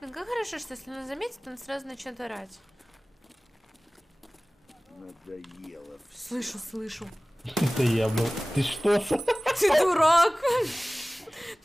Ну как хорошо, что если он заметит, он сразу начнет орать. Надоело все. Слышу, слышу. Это я был. Ты что? Ты дурак!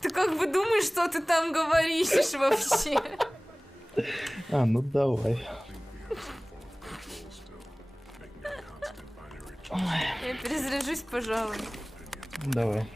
Ты как бы думаешь, что ты там говоришь вообще? А, ну давай. Я перезаряжусь, пожалуй. Давай.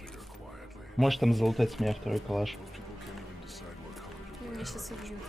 Можешь там залутать с меня второй калаш Меня сейчас убьют.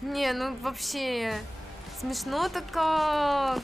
Не, ну вообще... Смешно-то как.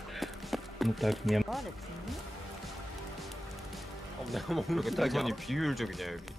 Ну так, мем. 어, 내가 먹는 게 당연히 비효율적이냐 여기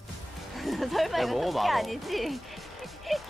설마 야, 이거 먹어, 토끼 말어. 아니지?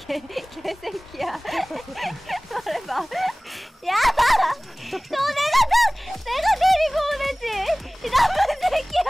개, 개새끼야. 말해봐. 야! 너 내가, 너, 내가 데리고 오랬지? 이 나쁜 새끼야!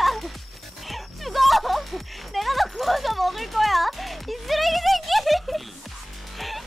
죽어! 내가 너 구워서 먹을 거야! 이 쓰레기 새끼!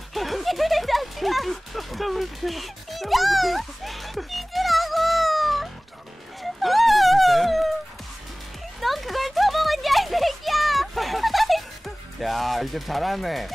이 자식아! 뒤져! 뒤지라고! 넌 그걸 처먹었냐, 이 새끼야! 야 이제 잘하네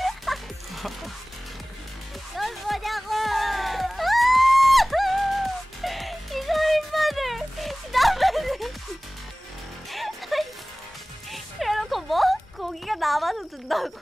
고기가 남아서 준다고?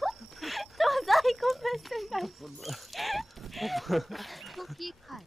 저 사이코패스가 토끼 컷.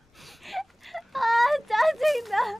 아 짜증나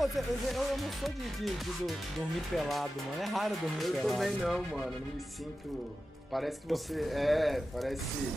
Pô, eu, eu- eu não sou de, de- de do- dormir pelado, mano. É raro dormir Eu pelado. também não, mano. Não me sinto. Parece que você. É, parece.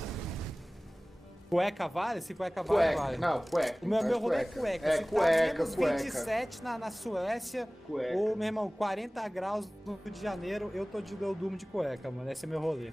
Cueca vale? Se cueca vale, Cueca. vale. Não, cueca. O meu, meu rolê é cueca. É Se cueca, tá menos cueca. 27 na, na Suécia, Cueca. ou, meu irmão, 40 graus no Rio de Janeiro, eu tô de eu durmo de cueca, mano. Esse é meu rolê.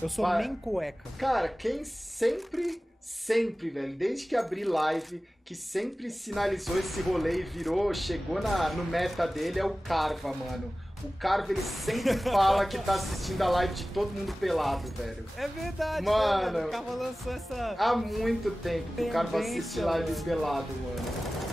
Eu sou nem cueca. Cara, quem sempre, sempre, velho, desde que abri live, que sempre sinalizou esse rolê e virou, chegou na, no meta dele, é o Carva, mano. O Carva, ele sempre fala que tá assistindo a live de todo mundo pelado, velho. É verdade, Mano. velho. O Carva lançou essa. Há muito tempo que o Carva assiste live mano. pelado, mano.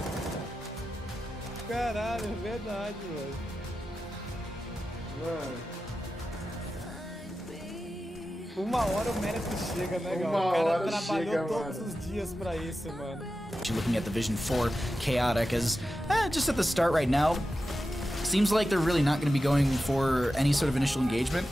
Caralho, é verdade, mano. Mano. Uma hora o mérito chega, né, Uma galera? O cara hora trabalhou chega, todos mano. os dias pra isso, mano. looking at the Vision 4 Chaotic as eh, just at the start right now. Seems like they're really not going to be going for any sort of initial engagement,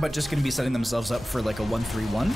but just going to be setting themselves up for like a 1 3 1.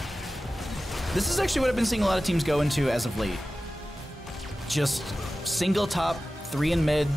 This is actually what I've been seeing a lot of teams go into as of late. Just single top, three in mid,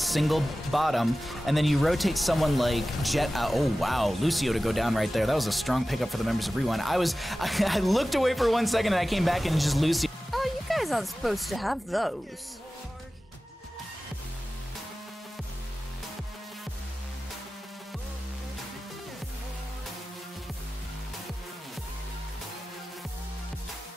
single bottom, and then you rotate someone like Jet. Oh wow, Lucio to go down right there. That was a strong pickup for the members of Rewind. I was, I, looked away for one second and I came back and just Lucio. Oh, you guys aren't supposed to have those.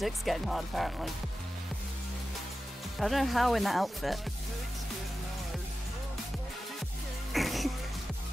Dick's getting hard, apparently. I don't know how in that outfit.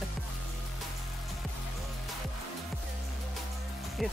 You.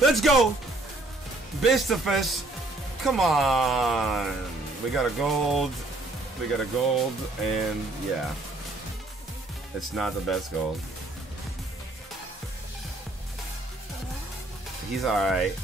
Let's go! Bistafus! Come on! We got a gold. We got a gold, and yeah. It's not the best gold. He's alright.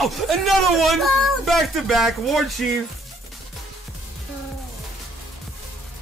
Oh, another one! Back to back, War Chief! Oh.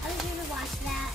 I was here to watch that.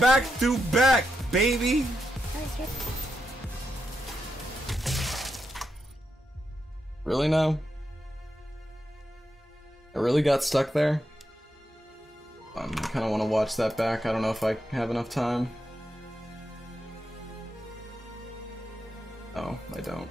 Back to back, baby! Really now? I really got stuck there? Um, I kind of want to watch that back. I don't know if I have enough time. Oh, I don't.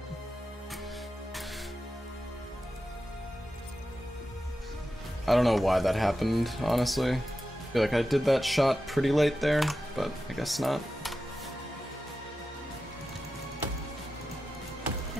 I don't know why that happened, honestly. I feel like I did that shot pretty late there, but I guess not.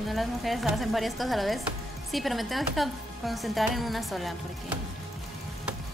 No las mujeres hacen varias cosas a la vez. Sí, pero me tengo que con- concentrar en una sola porque.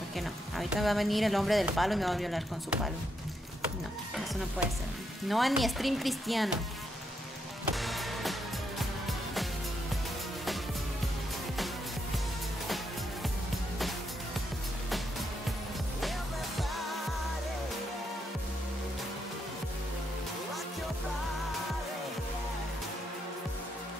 Porque no. Ahorita va a venir el hombre del palo y me va a violar con su palo. No, eso no puede ser. No en mi stream cristiano.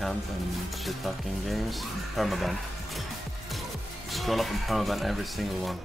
A and shit talking games. Permaban. Scroll up and permaban every single one.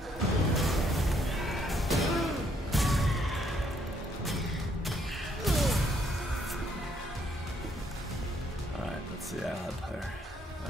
Alright, let's see. I'll help her.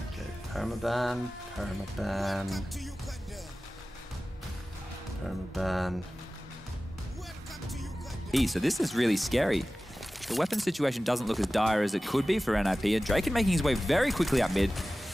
Okay, permaban, permaban, permaban. E, so this is really scary. The weapon situation doesn't look as dire as it could be for NIP, and Draken making his way very quickly up mid.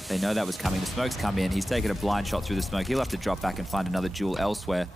They know that was coming. The smoke's come in. He's taken a blind shot through the smoke. He'll have to drop back and find another jewel elsewhere.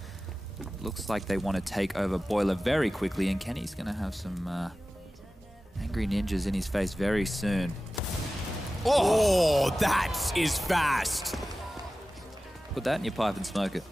Looks like they want to take over Boiler very quickly, and Kenny's going to have some uh, angry ninjas in his face very soon. Oh, that is fast. Put that in your pipe and smoke it.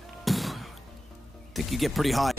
Think you get pretty high.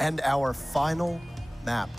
And our final map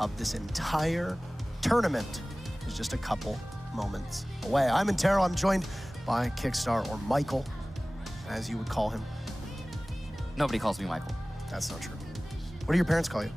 of this entire tournament is just a couple moments away. I'm Interro. I'm joined by KiXSTAr or Michael, as you would call him. Nobody calls me Michael. That's not true. What do your parents call you?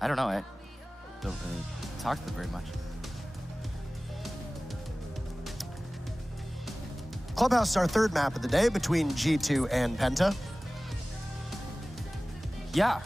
I don't know. I don't really talk to them very much. Clubhouse is our third map of the day between G2 and Penta. Yeah.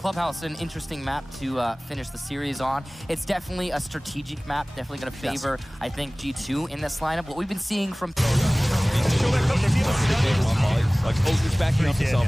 Clubhouse, an interesting map to uh, finish the series on. It's definitely a strategic map, definitely going to Yes. favor, I think, G2 in this lineup. What we've been seeing from. Like Oak is backing up himself.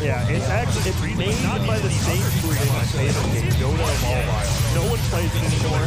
Yeah, it's actually it's made by the same studio that made the game Dota Mobile. No one plays it anymore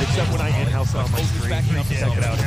except when I in-house on my stream. Check it out.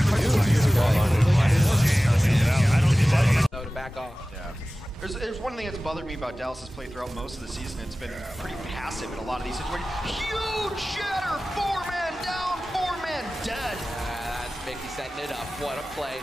No, to back off. Yeah. There's, there's one thing that's bothered me about Dallas's play throughout most of the season. It's been pretty passive in a lot of these situations. Huge shatter! Four man down, four man dead. Ah, that's Mickie setting it up. What a play.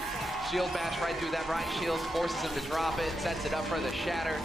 Shield bash right through that. Ryan Shields forces him to drop it, sets it up for the shatter.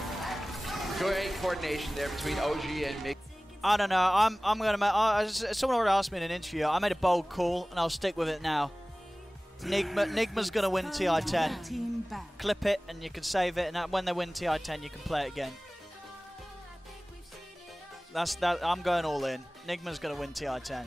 Great coordination there between OG and Mickie. I don't know. I'm I'm gonna. ma- uh, I, I- someone already asked me in an interview. I made a bold call, and I'll stick with it now. Nigma, Nigma's gonna win TI10. Clip it, and you can save it. And when they win TI10, you can play it again. That's that. I'm going all in. Nigma's gonna win TI10.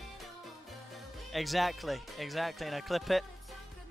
Exactly, exactly. Now clip it,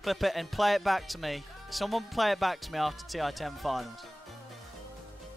clip it, and play it back to me. Someone play it back to me after TI10 finals.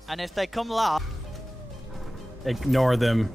And if they come last, Ignore them.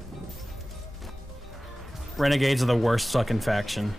Renegades are the worst fucking faction.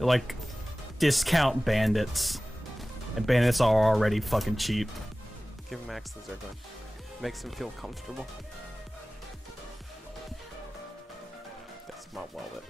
Like discount bandits. And bandits are already fucking cheap. Give Max the Zergling. Makes him feel comfortable. That's my wallet.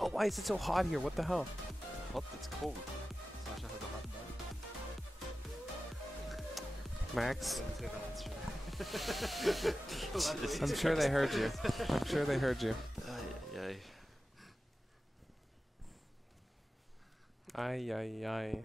Oh, why is it so hot here? What the hell? What? It's cold. Sasha has a hot Max? I'm sure they heard you. I'm sure they heard you. Ay, ay, Ay, ay, ay.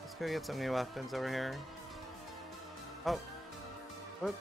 Let's go get some new weapons over here. Oh. Whoop.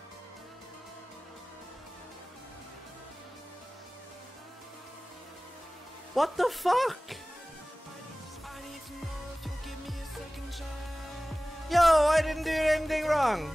What the fuck? Yo, I didn't do anything wrong.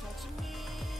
touching me.